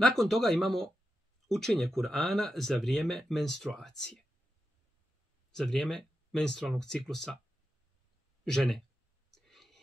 Nakon toga imamo učenje Kur'ana za vrijeme menstruacije. Za vrijeme menstrualnog ciklusa žene.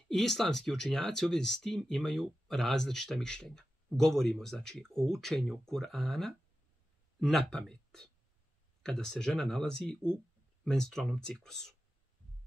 I islamski učenjaci u vezi s tim imaju različita mišljenja. Govorimo znači o učenju Kur'ana na pamet. Kada se žena nalazi u menstrualnom ciklusu.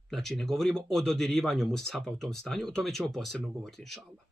Znači ne govorimo o dodirivanju mushafa u tom stanju, o tome ćemo posebno govoriti inša Allah.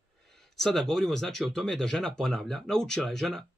Sada govorimo znači o tome da žena ponavlja, naučila je žena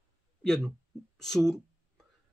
jednu suru,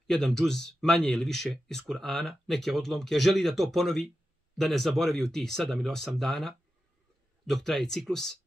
jedan džuz manje ili više iz Kur'ana, neke odlomke, želi da to ponovi, da ne zaboravi u tih sedam ili osam dana, dok traje ciklus,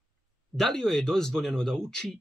da li joj je dozvoljeno da uči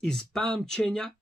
iz pamćenja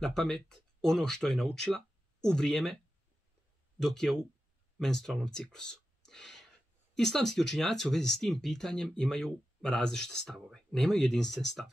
na pamet ono što je naučila u vrijeme dok je u menstrualnom ciklusu. Islamski učinjaci u vezi s tim pitanjem imaju različite stavove. Nemaju jedinstven stav.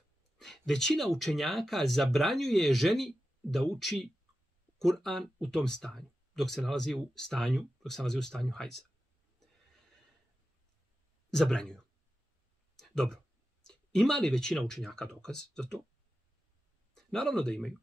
Većina učenjaka zabranjuje ženi da uči Kur'an u tom stanju, dok se nalazi u stanju, dok se nalazi u stanju hajza. Zabranjuju. Dobro. Ima li većina učenjaka dokaz za to? Naravno da imaju.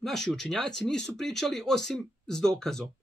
Naši učenjaci nisu pričali osim s dokazom.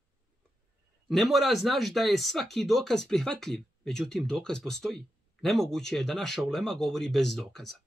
Ne mora znaš da je svaki dokaz prihvatljiv, međutim dokaz postoji. Nemoguće je da naša ulema govori bez dokaza.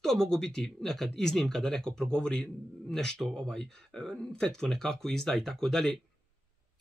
To mogu biti nekad iznimka da neko progovori nešto, ovaj e, fetvu nekako izda i tako dalje,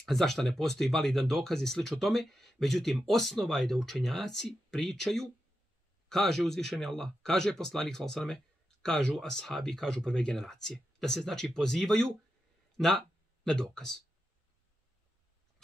zašto ne postoji validan dokaz i slično tome. Međutim, osnova je da učenjaci pričaju, kaže uzvišeni Allah, kaže poslanik Salosaname, kažu ashabi, kažu prve generacije. Da se znači pozivaju na, na dokaz.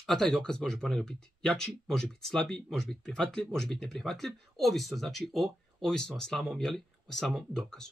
A taj dokaz može ponedno biti jači, može biti slabiji, može biti prihvatljiv, može biti neprihvatljiv, ovisno znači o, ovisno o slamom, jeli, o samom dokazu.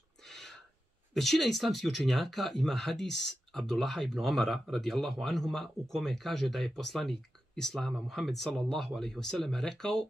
Većina islamskih učenjaka ima hadis Abdullaha ibn Omara radijallahu anhuma u kome kaže da je poslanik Islama Muhammed sallallahu alaihi wasallam rekao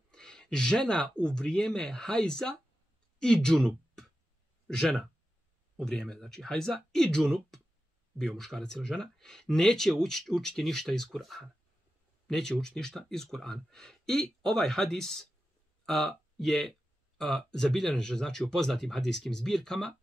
žena u vrijeme hajza i džunup. Žena u vrijeme znači hajza i džunup, bio muškarac ili žena, neće uč, učiti ništa iz Kur'ana. Neće učiti ništa iz Kur'ana. I ovaj hadis a, je zabilježen znači u poznatim hadijskim zbirkama,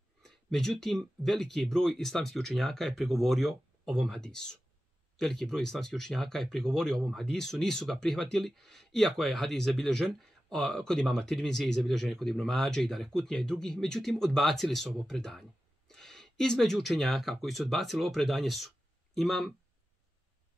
međutim veliki broj islamskih učenjaka je pregovorio ovom hadisu. Veliki broj islamskih učenjaka je pregovorio ovom hadisu, nisu ga prihvatili, iako je hadis zabilježen kod imama Tirmizije i zabilježen kod Ibn Mađe i Darekutnija i drugih, međutim odbacili su ovo predanje. Između učenjaka koji su odbacili ovo predanje su imam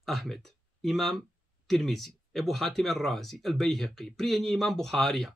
Ahmed, imam Tirmizi, Ebu Hatim al-Razi, al-Bejheqi, prije njih imam Buharija,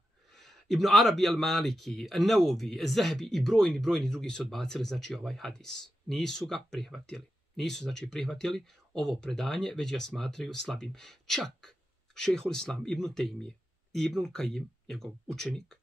Ibn Arabi al-Maliki, Neovi, Zahbi i brojni, brojni drugi su odbacili znači ovaj hadis. Nisu ga prihvatili. Nisu znači prihvatili ovo predanje, već ga smatraju slabim. Čak šehol Islam Ibn Tejmije i Ibn Kajim, njegov učenik,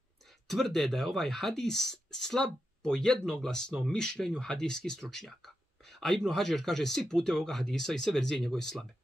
tvrde da je ovaj hadis slab po jednoglasnom mišljenju hadijskih stručnjaka. A Ibn Hajar kaže svi pute ovoga hadisa i sve verzije njegove slabe.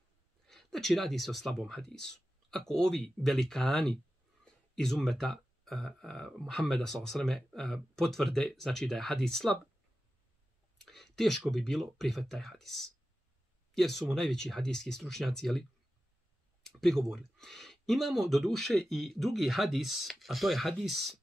Znači radi se o slabom hadisu. Ako ovi velikani iz ummeta eh, eh, Muhammeda s.a.v. Eh, potvrde, znači da je hadis slab, teško bi bilo prihvat taj hadis. Jer su mu najveći hadijski stručnjaci, jeli, prigovorili. Imamo do duše i drugi hadis, a to je hadis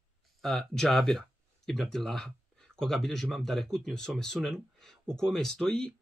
a, Džabira ibn Abdillaha, koga bilježi imam da rekutnju u svome sunenu, u kome stoji,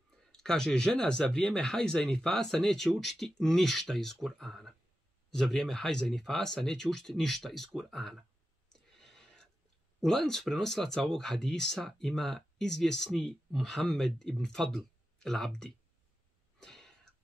kaže, žena za vrijeme hajza i nifasa neće učiti ništa iz Kur'ana. Za vrijeme hajza i nifasa neće učiti ništa iz Kur'ana. U lancu prenosilaca ovog hadisa ima izvjesni Muhammed ibn Fadl el-Abdi.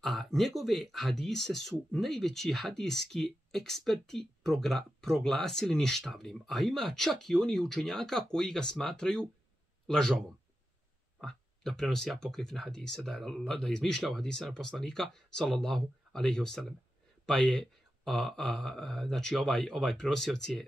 A njegove hadise su najveći hadijski eksperti proglasili ništavnim. A ima čak i onih učenjaka koji ga smatraju lažovom. Da prenosi apokrifne hadise, da je, da je izmišljao hadise na poslanika, sallallahu alaihi wasallam. Pa je a, a, znači ovaj ovaj prenosioc je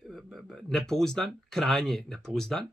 nepouzdan, krajnje nepouzdan,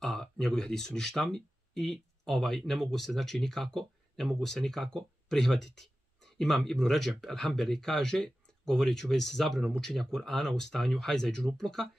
a njegovi hadisi su ništavni i ovaj ne mogu se znači nikako, ne mogu se nikako prihvatiti. Imam Ibn Ređep, al-Hanbali kaže, govoreći u vezi sa zabranom učenja Kur'ana u stanju hajza i džunuploka,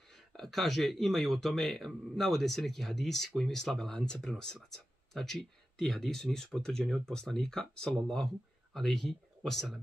kaže, imaju o tome, navode se neki hadisi koji imaju slabe lance prenosilaca. Znači, ti hadisi nisu potvrđeni od poslanika, sallallahu alaihi wasallam.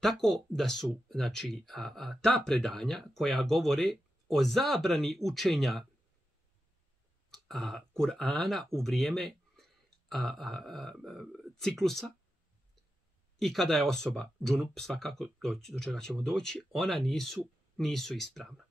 Tako da su znači, a, a, ta predanja koja govore o zabrani učenja a, Kur'ana u vrijeme a, a, a, ciklusa i kada je osoba džunup, svakako do, do čega ćemo doći, ona nisu nisu ispravna.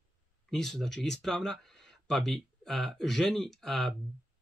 Nisu znači ispravna, pa bi a, ženi a,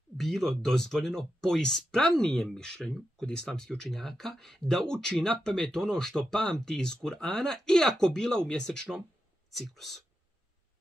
bilo dozvoljeno po ispravnijem mišljenju kod islamskih učenjaka da uči na pamet ono što pamti iz Kur'ana iako bila u mjesečnom ciklusu.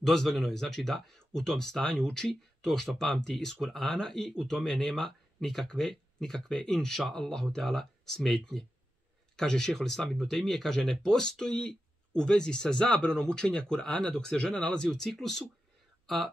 Dozvoljeno je znači da u tom stanju uči to što pamti iz Kur'ana i u tome nema nikakve, nikakve inša Allahu Teala smetnje. Kaže šehol Islam ibn Taymije, kaže ne postoji u vezi sa zabranom učenja Kur'ana dok se žena nalazi u ciklusu, a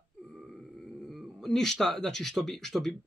ništa znači što bi, što bi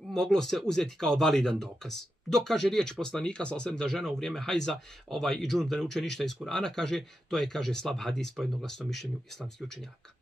moglo se uzeti kao validan dokaz. Dok kaže riječ poslanika, sa da žena u vrijeme hajza ovaj, i džunup da ne uče ništa iz Kur'ana, kaže, to je kaže slab hadis po jednoglasnom mišljenju islamskih učenjaka.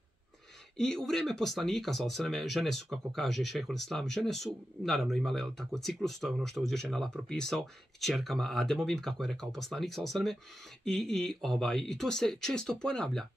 I u vrijeme poslanika, sa osaname, žene su, kako kaže šehol islam, žene su naravno imale jel, tako ciklus, to je ono što je uzvišen Allah propisao, čerkama Ademovim, kako je rekao poslanik, sa osaname, i, i, ovaj, i to se često ponavlja.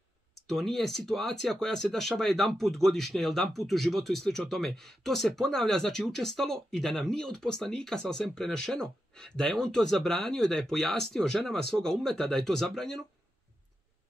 To nije situacija koja se dešava jedan put godišnje ili jedan put u životu i slično tome. To se ponavlja, znači učestalo i da nam nije od poslanika sasvim prenešeno. Da je on to zabranio i da je pojasnio ženama svoga umeta da je to zabranjeno,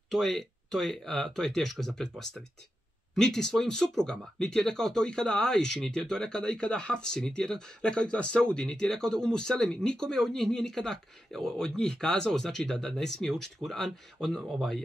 to je, to je, to je teško za pretpostaviti. Niti svojim suprugama, niti je rekao to ikada Ajši, niti je to rekao da ikada Hafsi, niti je rekao ikada Saudi, niti je rekao da Umu Selemi, nikome od njih nije nikada od njih kazao, znači da, da ne smije učiti Kur'an on, ovaj,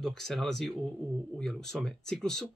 dok se nalazi u, u, u, jel, u svome ciklusu.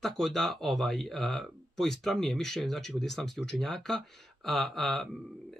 Tako da ovaj po ispravnije mišljenje, znači kod islamskih učenjaka, a, a,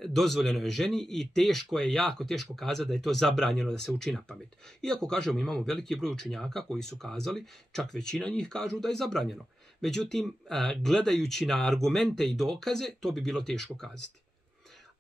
dozvoljeno je ženi i teško je, jako teško kazati da je to zabranjeno da se uči na pamet. Iako kažemo, imamo veliki broj učenjaka koji su kazali, čak većina njih kažu da je zabranjeno. Međutim, a, gledajući na argumente i dokaze, to bi bilo teško kazati.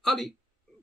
Ali,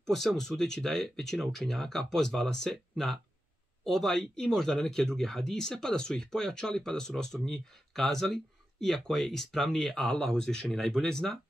po svemu sudeći da je većina učenjaka pozvala se na ovaj i možda na neke druge hadise, pa da su ih pojačali, pa da su na osnovu njih kazali, iako je ispravnije, a Allah uzvišeni najbolje zna,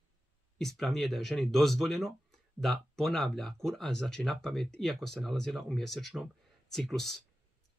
ispravnije da je ženi dozvoljeno da ponavlja Kur'an, znači na pamet, iako se nalazila u mjesečnom ciklusu.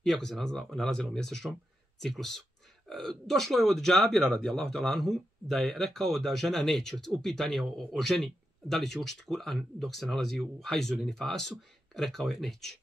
Iako se nalazila, nalazila u mjesečnom ciklusu. E, došlo je od Džabira, radijallahu talanhu, da je rekao da žena neće, upitanje o, o ženi, da li će učiti Kur'an dok se nalazi u hajzu ili nifasu, rekao je neće.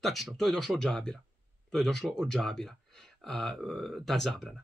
Tačno, to je došlo od Džabira. To je došlo od Džabira, a, e, ta zabrana.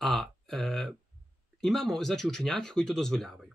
A e, imamo, znači, učenjake koji to dozvoljavaju.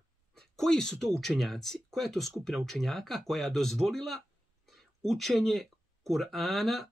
Koji su to učenjaci? Koja je to skupina učenjaka koja dozvolila učenje Kur'ana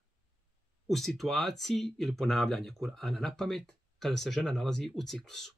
u situaciji ili ponavljanje Kur'ana na pamet kada se žena nalazi u ciklusu?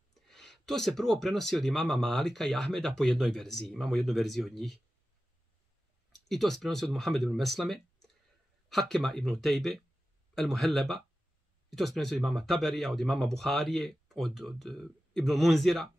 To se prvo prenosi od imama Malika i Ahmeda po jednoj verziji. Imamo jednu verziju od njih. I to se prenosi od Muhammed ibn Meslame, Hakema ibn Tejbe, El Muhelleba, i to se prenosi od imama Taberija, od imama Buharije, od, od eh, Ibn Munzira,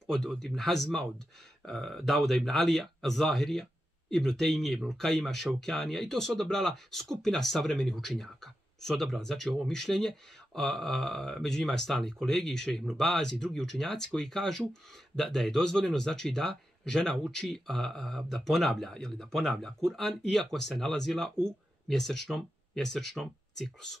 od, od Ibn Hazma, od uh, Dauda ibn Alija, Zahirija, Ibn Tejmije, Ibn Kajima, Šaukjanija i to su odabrala skupina savremenih učenjaka. Su odabrala, znači, ovo mišljenje. A, a, među njima je stalni kolegi, Šejh Ibn Baz i drugi učenjaci koji kažu da, da je dozvoljeno, znači, da žena uči a, a, da ponavlja, ili da ponavlja Kur'an, iako se nalazila u mjesečnom, mjesečnom ciklusu.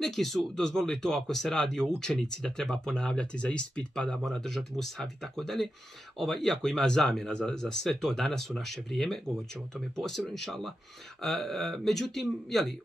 Neki su dozvolili to ako se radi o učenici da treba ponavljati za ispit pa da mora držati mushaf i tako dalje. Ovaj, iako ima zamjena za, za sve to danas u naše vrijeme, govorit ćemo o tome posebno, inša Allah. E, e, međutim, jeli,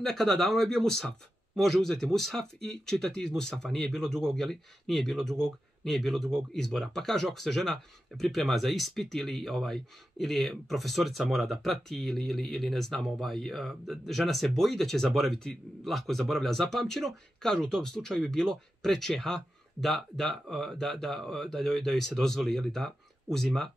nekada davno je bio mushaf. Može uzeti mushaf i čitati iz mushafa. Nije bilo drugog, jeli, nije bilo drugog nije bilo drugog izbora. Pa kaže ako se žena priprema za ispit ili ovaj ili je profesorica mora da prati ili ili ili ne znam ovaj eh, žena se boji da će zaboraviti lako zaboravlja zapamćeno, kaže u tom slučaju bi bilo preče ha da da eh, da da eh, da joj, da joj se dozvoli ili da uzima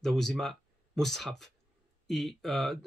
da uzima mushaf i uh,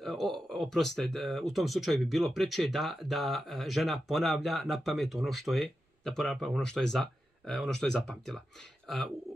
oproste u tom slučaju bi bilo preče da da žena ponavlja na pamet ono što je da ponavlja ono što je za E, ono što je zapamtila e,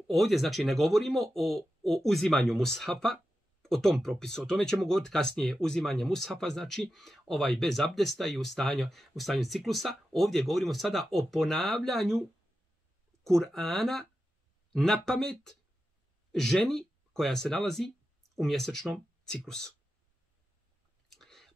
ovdje znači ne govorimo o, o uzimanju mushafa, o tom propisu. O tome ćemo govoriti kasnije. Uzimanje mushafa znači ovaj bez abdesta i u stanju, u stanju ciklusa. Ovdje govorimo sada o ponavljanju Kur'ana na pamet ženi koja se nalazi u mjesečnom ciklusu.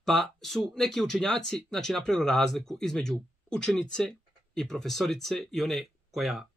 Pa su neki učenjaci znači, napravili razliku između učenice i profesorice i one koja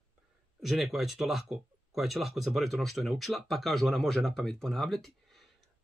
žene koja će to lahko koja će lahko zaboraviti ono što je naučila, pa kažu ona može na pamet ponavljati,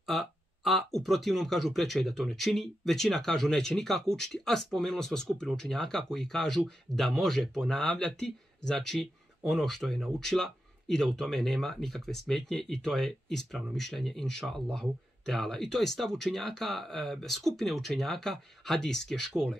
a, a u protivnom kažu preče je da to ne čini, većina kažu neće nikako učiti, a spomenuli smo skupinu učenjaka koji kažu da može ponavljati, znači ono što je naučila i da u tome nema nikakve smetnje i to je ispravno mišljenje, inša Allahu Teala. I to je stav učenjaka, eh, skupine učenjaka hadijske škole.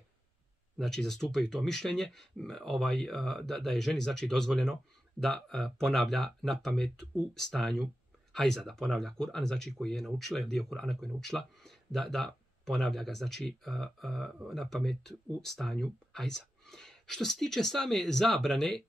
Znači, zastupaju to mišljenje ovaj, da, da je ženi znači dozvoljeno da ponavlja na pamet u stanju hajza, da ponavlja Kur'an, znači koji je naučila, ili dio Kur'ana koji je naučila, da, da ponavlja ga znači na pamet u stanju hajza. Što se tiče same zabrane,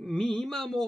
mi imamo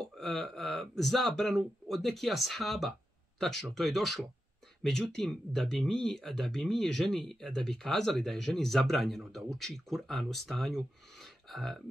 zabranu od nekih ashaba. Tačno, to je došlo. Međutim, da bi mi, da bi mi ženi, da bi kazali da je ženi zabranjeno da uči Kur'an u stanju uh,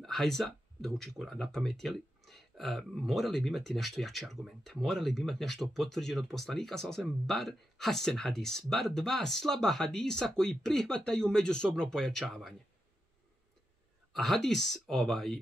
hajza, da uči Kur'an na pamet, jeli, uh, morali bi imati nešto jače argumente. Morali bi imati nešto potvrđeno od poslanika, sa osvijem, bar hasen hadis, bar dva slaba hadisa koji prihvataju međusobno pojačavanje. A hadis, ovaj, uh,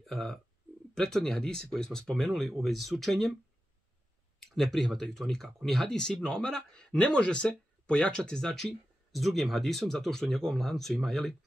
prethodni hadisi koje smo spomenuli u vezi s učenjem, ne prihvataju to nikako. Ni hadis Ibn Omara ne može se pojačati znači s drugim hadisom zato što u njegovom lancu ima jeli,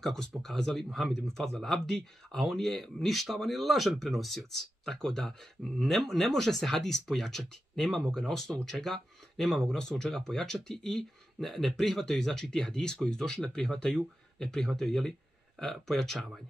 kako smo pokazali, Muhammed ibn Fadl al-Abdi, a on je ništavan ili lažan prenosioc. Tako da ne, ne može se hadis pojačati. Nemamo ga na osnovu čega, nemamo ga na osnovu čega pojačati i ne, ne prihvataju, znači ti hadis koji izdošli, ne prihvataju, ne prihvataju jeli, eh, pojačavanje.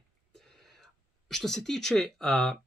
Što se tiče a,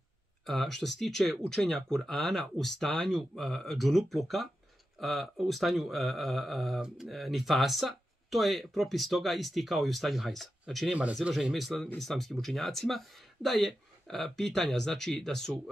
što se tiče učenja Kur'ana u stanju džunupluka, u stanju nifasa, to je propis toga isti kao i u stanju hajza. Znači nema razilaženja među islamskim učenjacima da je pitanja, znači da su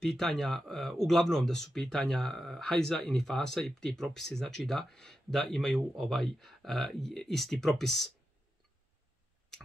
pitanja, uglavnom da su pitanja hajza i nifasa i ti propisi, znači da da imaju ovaj isti propis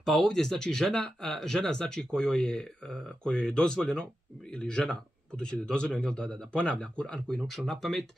Pa ovdje znači žena, žena znači kojoj je, kojoj je dozvoljeno, ili žena, budući da je dozvoljeno da, da, da ponavlja Kur'an koji je naučila na pamet,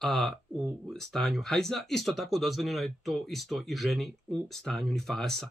a, u stanju hajza, isto tako dozvoljeno je to isto i ženi u stanju nifasa.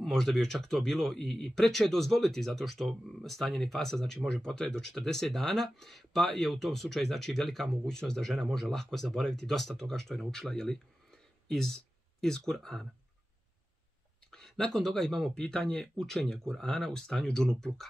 Možda bi čak to bilo i, i preče dozvoliti, zato što stanje nifasa znači, može potrajati do 40 dana, pa je u tom slučaju znači, velika mogućnost da žena može lahko zaboraviti dosta toga što je naučila jeli, iz, iz Kur'ana. Nakon toga imamo pitanje učenja Kur'ana u stanju džunupluka.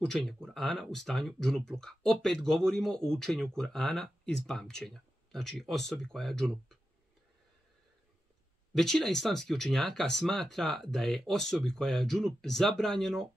Učenje Kur'ana u stanju džunupluka. Opet govorimo o učenju Kur'ana iz pamćenja. Znači osobi koja je džunup. Većina islamskih učenjaka smatra da je osobi koja je džunup zabranjeno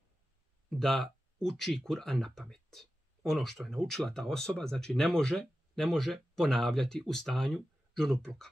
da uči Kur'an na pamet. Ono što je naučila ta osoba, znači ne može, ne može ponavljati u stanju džunupluka.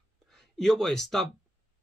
I ovo je stav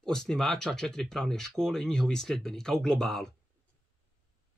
osnivača četiri pravne škole i njihovi sljedbenika u globalu.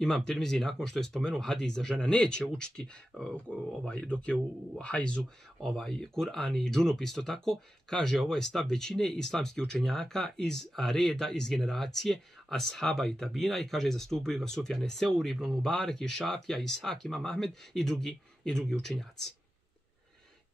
Imam Tirmizi nakon što je spomenuo hadis da žena neće učiti eh, ovaj dok je u hajzu ovaj Kur'an i džunup isto tako, kaže ovo je stav većine islamskih učenjaka iz reda, iz generacije ashaba i tabina i kaže zastupaju ga Sufjane Seuri, Ibn Mubarak i Šafija, Ishak, Imam Ahmed i drugi, i drugi učenjaci.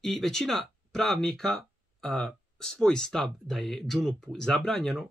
I većina pravnika a, svoj stav da je džunupu zabranjeno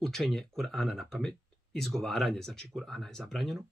učenje Kur'ana na pamet, izgovaranje, znači Kur'ana je zabranjeno,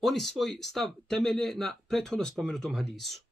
oni svoj stav temelje na prethodno spomenutom hadisu,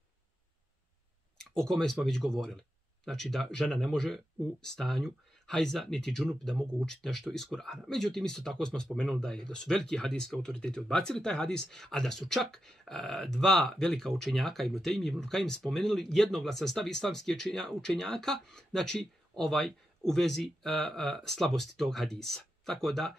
o kome smo već govorili. Znači da žena ne može u stanju hajza niti džunup da mogu učiti nešto iz Kur'ana. Međutim, isto tako smo spomenuli da je da su veliki hadijski autoriteti odbacili taj hadis, a da su čak uh, dva velika učenjaka, Ibn Taymi i Ibn Kajim, spomenuli jednoglasan stav islamskih učenjaka, znači ovaj u vezi uh, uh, slabosti tog hadisa. Tako da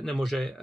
ne može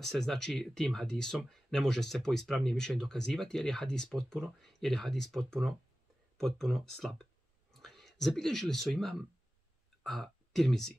se, znači, tim hadisom, ne može se po ispravnijem mišljenju dokazivati, jer je hadis potpuno, jer je hadis potpuno, potpuno slab. Zabilježili su imam a, Tirmizi.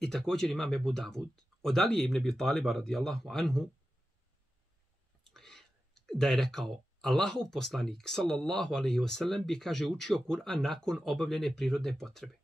I također imam Ebu Davud od Alije ibn Abi Taliba radijallahu anhu da je rekao Allahov poslanik sallallahu alaihi wasallam bi kaže učio Kur'an nakon obavljene prirodne potrebe.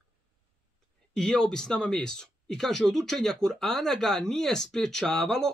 I jeo bi s nama meso. I kaže od učenja Kur'ana ga nije spriječavalo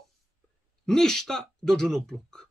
ništa do džunupluk.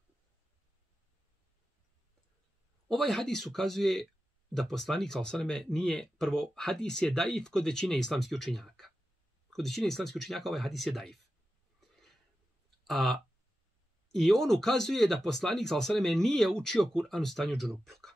Ovaj hadis ukazuje da poslanik Salosaleme nije prvo hadis je daif kod većine islamskih učenjaka. Kod većine islamskih učenjaka ovaj hadis je daif. A I on ukazuje da poslanik Salasaleme nije učio Kur'an u stanju džunupluka.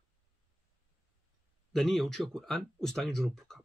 Da nije učio Kur'an u stanju džunupluka.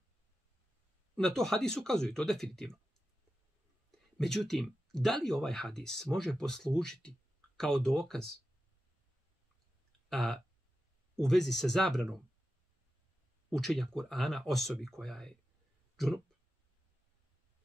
Na to hadis ukazuje, to definitivno. Međutim, da li ovaj hadis može poslužiti kao dokaz a, u vezi sa zabranom učenja Kur'ana osobi koja je džunup?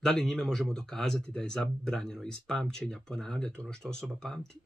Da li njime možemo dokazati da je zabranjeno iz pamćenja ponavljati ono što osoba pamti?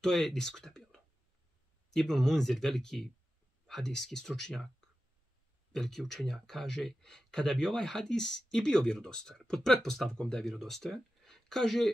To je diskutabilno. Ibn Munzir, veliki hadijski stručnjak, veliki učenjak, kaže, kada bi ovaj hadis i bio vjerodostojan, pod pretpostavkom da je vjerodostojan, kaže,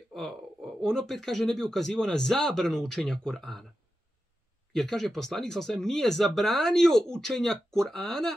on opet kaže, ne bi ukazivao na zabranu učenja Kur'ana. Jer kaže poslanik sa nije zabranio učenja Kur'ana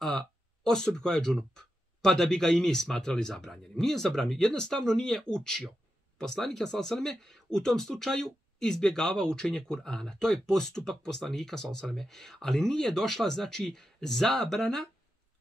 a osobi koja je džunup pa da bi ga i mi smatrali zabranjenim. Nije zabranio, jednostavno nije učio. Poslanik sa sallallahu u tom slučaju izbjegava učenje Kur'ana. To je postupak poslanika sallallahu ali nije došla znači zabrana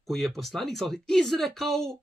koju je poslanik sallallahu izrekao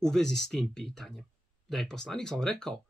u vezi s tim pitanjem. Da je poslanik sallallahu rekao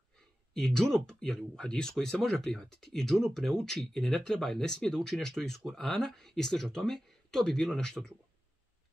i džunup, jer u hadisu koji se može prihvatiti, i džunup ne uči i ne treba i ne smije da uči nešto iz Kur'ana i slično tome, to bi bilo nešto drugo.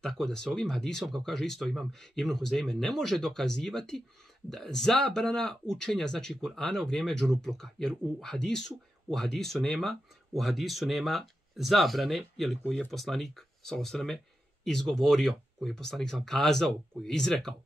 Tako da se ovim hadisom, kao kaže isto imam Ibn Huzeime, ne može dokazivati da zabrana učenja znači Kur'ana u vrijeme džunupluka. Jer u hadisu, u hadisu nema, u hadisu nema zabrane, jeli koji je poslanik Salosaname izgovorio, koji je poslanik sam kazao, koji je izrekao.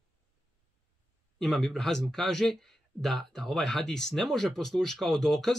Imam Ibn Hazm kaže da, da ovaj hadis ne može poslužiti kao dokaz,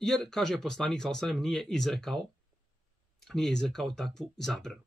jer, kaže poslanik Salosaname, nije izrekao, nije izrekao takvu zabranu.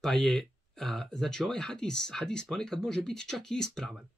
Pa je, a, znači ovaj hadis, hadis ponekad može biti čak i ispravan.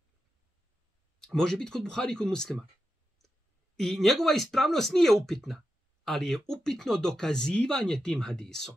Može biti kod Buhari i kod muslima. I njegova ispravnost nije upitna, ali je upitno dokazivanje tim hadisom.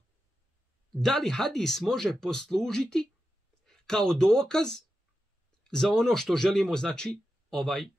Da li hadis može poslužiti kao dokaz za ono što želimo, znači, ovaj,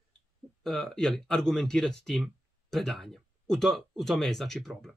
uh, jeli, argumentirati tim predanjem. U, to, u tome je, znači, problem.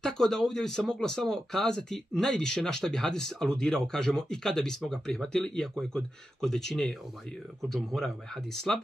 Tako da ovdje bi se moglo samo kazati najviše na šta bi hadis aludirao, kažemo, i kada bismo ga prihvatili, iako je kod, kod većine, ovaj, kod džumhura ovaj hadis slab,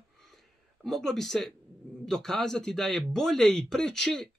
moglo bi se dokazati da je bolje i preče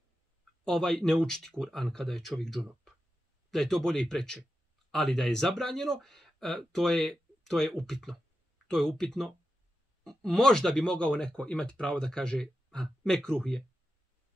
ovaj ne učiti Kur'an kada je čovjek džunup. Da je to bolje i preče. Ali da je zabranjeno, e, to je, to je upitno. To je upitno. Možda bi mogao neko imati pravo da kaže, a, mekruh je,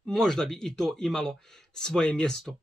možda bi i to imalo svoje mjesto.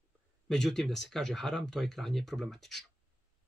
Međutim, da se kaže haram, to je krajnje problematično.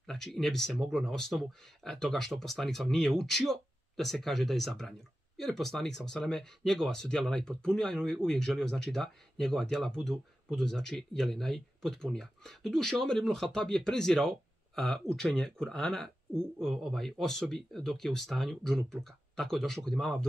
Znači, i ne bi se moglo na osnovu e, toga što poslanik sam nije učio, da se kaže da je zabranjeno. Jer je poslanik sa osaname, njegova su djela najpotpunija i on uvijek želio znači da njegova djela budu, budu znači, jeli najpotpunija. Do duše, Omer ibn Khattab je prezirao a, učenje Kur'ana u ovaj osobi dok je u stanju džunupluka. Tako je došlo kod imama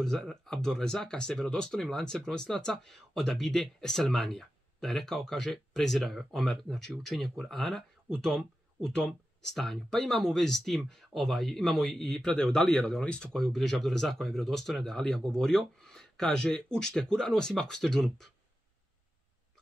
Abdur Rezaka sa verodostojnim lancem prenosilaca od Abide Selmanija. Da je rekao, kaže, prezirao je Omer, znači učenje Kur'ana u tom, u tom stanju. Pa imamo u vezi s tim, ovaj, imamo i predaju od Alije, ono isto koje je ubilježio Abdur Rezak, koja je verodostojna, da je Alija govorio, kaže, učite Kur'an osim ako ste džunup.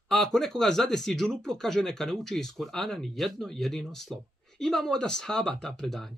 A ako nekoga zadesi džunuplo, kaže, neka ne uči iz Kur'ana ni jedno jedino slovo. Imamo od ashaba ta predanja.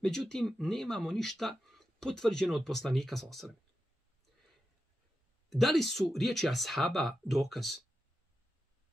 Međutim, nemamo ništa potvrđeno od poslanika sa osrem. Da li su riječi ashaba dokaz?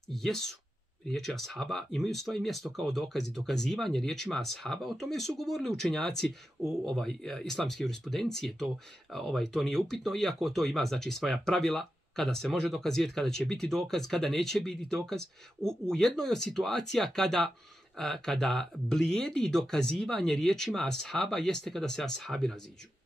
Jesu. Riječi ashaba imaju svoje mjesto kao dokazi. Dokazivanje riječima ashaba, o tome su govorili učenjaci u ovaj e, islamske jurisprudencije. To, e, ovaj, to nije upitno, iako to ima znači svoja pravila kada se može dokazivati, kada će biti dokaz, kada neće biti dokaz. U, u jednoj od situacija kada e, kada blijedi dokazivanje riječima ashaba jeste kada se ashabi raziđu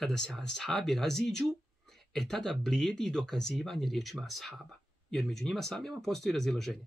kada se ashabi raziđu, e tada blijedi dokazivanje riječima ashaba. Jer među njima samima postoji razilaženje.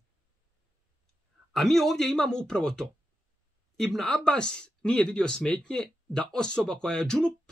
A mi ovdje imamo upravo to. Ibn Abbas nije vidio smetnje da osoba koja je džunup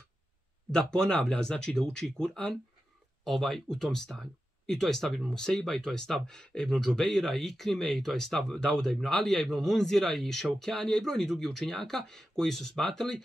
da ponavlja, znači da uči Kur'an ovaj u tom stanju. I to je stav Ibn Musejba, i to je stav Ibn Džubeira, i Ikrime, i to je stav Dauda Ibn Alija, Ibn Munzira, i Šaukjanija, i brojni drugi učenjaka koji su smatrali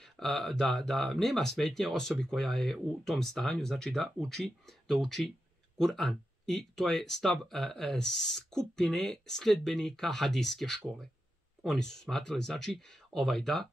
da, da nema smetnje osobi koja je u tom stanju, znači da uči, da uči Kur'an. I to je stav skupine sljedbenika hadijske škole. Oni su smatrali, znači, ovaj da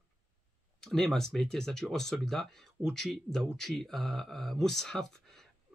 nema smetje, znači osobi da uči, da uči a, a, mushaf,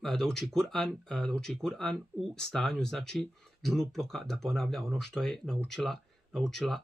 da uči Kur'an, da uči Kur'an u stanju znači džunuploka da ponavlja ono što je naučila naučila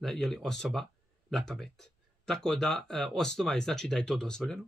je li osoba na pamet. Tako da e, osnova je znači da je to dozvoljeno.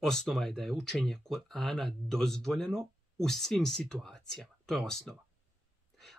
Osnova je da je učenje Kur'ana dozvoljeno u svim situacijama. To je osnova.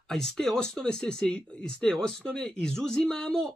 A iz te osnove se, se iz te osnove izuzimamo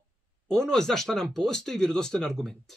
ono za što nam postoji vjerodostojan argument.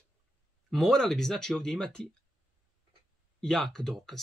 Morali bi znači ovdje imati jak dokaz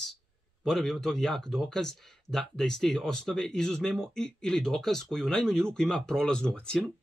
moramo bi imati ovdje jak dokaz da, da iz te osnove izuzmemo i, ili dokaz koji u najmanju ruku ima prolaznu ocjenu,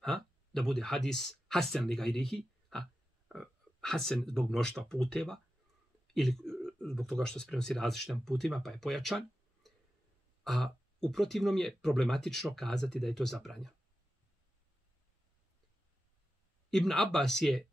ha? da bude hadis hasen li gajrihi, ha? E, hasen zbog mnoštva puteva, ili e, zbog toga što se prenosi različitim putima, pa je pojačan. A u protivnom je problematično kazati da je to zabranjeno. Ibn Abbas je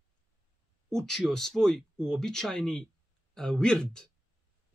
učio svoj uobičajni uh, e, wird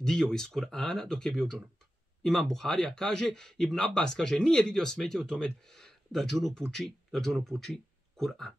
dio iz Kur'ana dok je bio džunup. Imam Buharija kaže, Ibn Abbas kaže, nije vidio smetje u tome da džunup uči, da džunup uči Kur'an.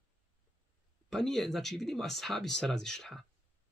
Pa nije, znači vidimo, ashabi se razišla.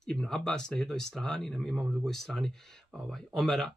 Ibn Abbas na jednoj strani, na imamo na drugoj strani ovaj, Omera,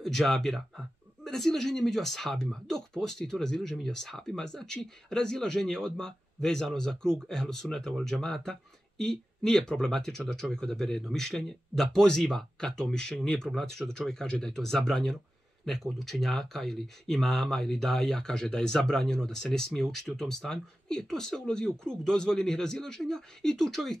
Džabira. Ha. Razilaženje među ashabima. Dok postoji to razilaženje među ashabima, znači razilaženje odma vezano za krug ehlu sunnata wal džamata i nije problematično da čovjek odabere jedno mišljenje, da poziva ka to mišljenju, nije problematično da čovjek kaže da je to zabranjeno, neko od učenjaka ili imama ili daja kaže da je zabranjeno, da se ne smije učiti u tom stanju. Nije, to se ulazi u krug dozvoljenih razilaženja i tu čovjek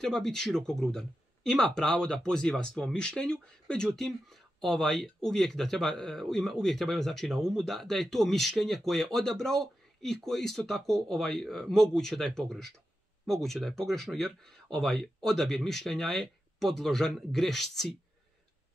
treba biti širokogrudan. Ima pravo da poziva svom mišljenju, međutim, ovaj uvijek da treba e, ima uvijek treba imati znači na umu da da je to mišljenje koje je odabrao i koje isto tako ovaj e, moguće da je pogrešno. Moguće da je pogrešno jer ovaj odabir mišljenja je podložan grešci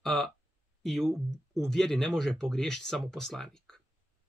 a, i u, u vjeri ne može pogriješiti samo poslanik.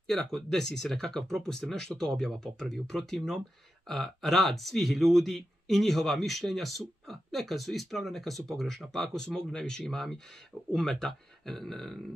Jer ako desi se nekakav propust nešto, to objava popravi. U protivnom, a, rad svih ljudi i njihova mišljenja su, a, neka su ispravna, neka su pogrešna. Pa ako su mogli najviši imami umeta,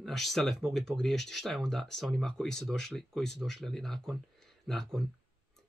naš selef mogli pogriješiti, šta je onda sa onima koji su došli, koji su došli ali nakon, nakon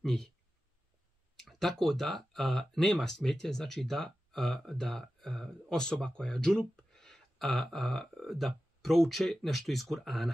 njih? Tako da a, nema smetje, znači da, a, da a, osoba koja je džunup, a, a, da prouče nešto iz Kur'ana.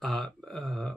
A, a,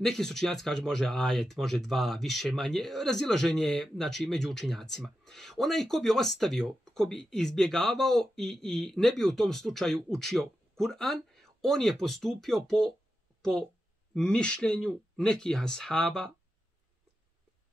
neki su učinjaci kaže može ajet, može dva, više, manje, razilaženje znači, među učinjacima. Onaj ko bi ostavio, ko bi izbjegavao i, i ne bi u tom slučaju učio Kur'an, on je postupio po, po mišljenju nekih ashaba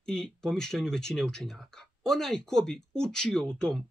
i po mišljenju većine učenjaka. Onaj ko bi učio u tom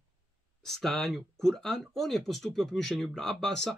stanju Kur'an, on je postupio po mišljenju Ibn Abbasa,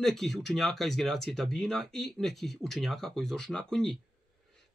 nekih učenjaka iz generacije Tabina i nekih učenjaka koji došli nakon njih.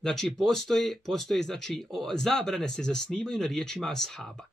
Znači, postoje, postoje znači, o, zabrane se zasnivaju na riječima ashaba.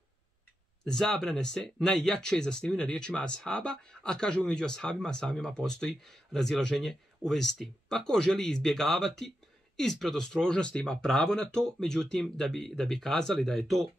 Zabrane se najjače zasnivaju na riječima ashaba, a kažemo među ashabima samima postoji razilaženje u vezi s tim. Pa ko želi izbjegavati iz predostrožnosti ima pravo na to, međutim, da bi, da bi kazali da je to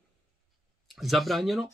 zabranjeno,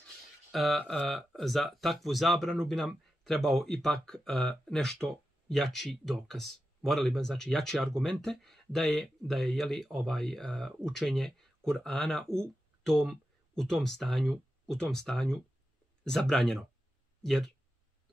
a, a, za takvu zabranu bi nam trebao ipak a, nešto jači dokaz. Morali bi znači jači argumente da je da je jeli ovaj a, učenje Kur'ana u tom u tom stanju u tom stanju zabranjeno. Jer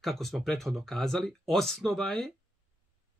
kako smo prethodno kazali, osnova je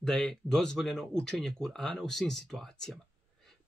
da je dozvoljeno učenje Kur'ana u svim situacijama.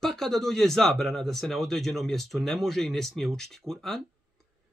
Pa kada dođe zabrana da se na određenom mjestu ne može i ne smije učiti Kur'an,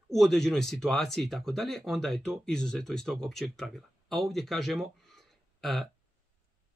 u određenoj situaciji i tako dalje, onda je to izuzeto iz tog općeg pravila. A ovdje kažemo,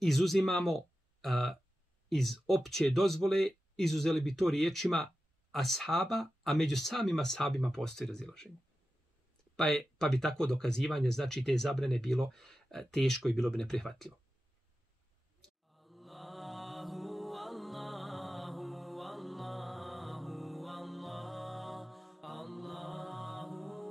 izuzimamo iz opće dozvole, izuzeli bi to riječima ashaba, a među samima ashabima postoji razilaženje. Pa, je, pa bi tako dokazivanje, znači te zabrane, bilo teško i bilo bi neprihvatljivo.